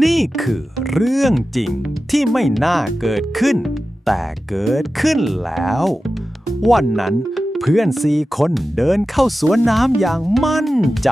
นี่คือเรื่องจริงที่ไม่น่าเกิดขึ้น แต่เกิดขึ้นแล้ว วันนั้นเพื่อนสี่คนเดินเข้าสวนน้ำอย่างมั่นใจ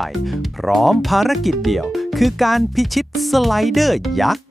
พร้อมภารกิจเดียว คือการพิชิตสไลเดอร์ยักษ์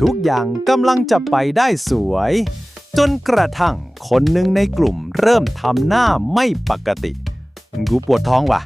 ทุกอย่างกำลังจะไปได้สวย จนกระทั่งคนหนึ่งในกลุ่มเริ่มทำหน้าไม่ปกติ กูปวดท้องว่ะ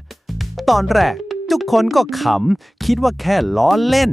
ตอนแรกทุกคนก็ขำ คิดว่าแค่ล้อเล่น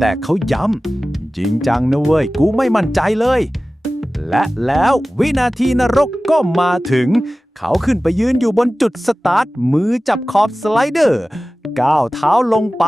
แต่เขาย้ำจริงจังนะเว้ย กูไม่มั่นใจเลย และแล้ววินาทีนรกก็มาถึง เขาขึ้นไปยืนอยู่บนจุดสตาร์ท มือจับขอบสไลเดอร์ก้าวเท้าลงไป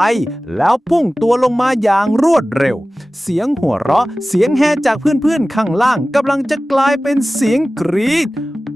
แล้วพุ่งตัวลงมาอย่างรวดเร็ว เสียงหัวเราะ เสียงแฮ่จากเพื่อนๆข้างล่างกำลังจะกลายเป็นเสียงกรีด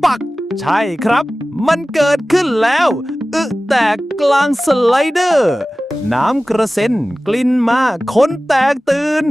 ปัก ใช่ครับ มันเกิดขึ้นแล้ว อึแตกกลางสไลเดอร์ น้ำกระเซ็นกลิ่นมาคนแตกตื่น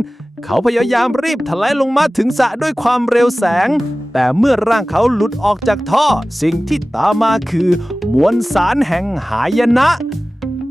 เขาพยายามรีบถลายลงมาถึงสระด้วยความเร็วแสง แต่เมื่อร่างเขาหลุดออกจากท่อ สิ่งที่ตามมาคือมวลสารแห่งหายนะ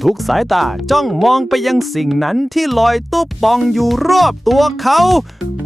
ทุกสายตาจ้องมองไปยังสิ่งนั้นที่ลอยตุ๊บปองอยู่รอบตัวเขา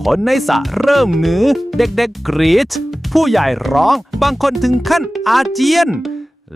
คนในสระเริ่มหนือ เด็กๆกรีดผู้ใหญ่ร้องบางคนถึงขั้นอาเจียน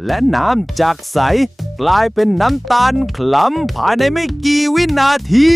และน้ำจากใส กลายเป็นน้ำตาลคล้ำภายในไม่กี่วินาที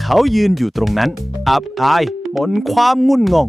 เขายืนอยู่ตรงนั้น อับอายปนความงุ่นงง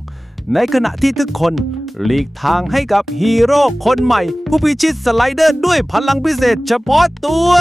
ในขณะที่ทุกคน หลีกทางให้กับฮีโร่คนใหม่ ผู้พิชิตสไลเดอร์ด้วยพลังพิเศษเฉพาะตัว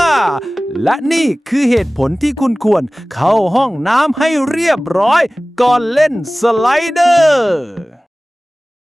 และนี่คือเหตุผลที่คุณควรเข้าห้องน้ำให้เรียบร้อย ก่อนเล่นสไลเดอร์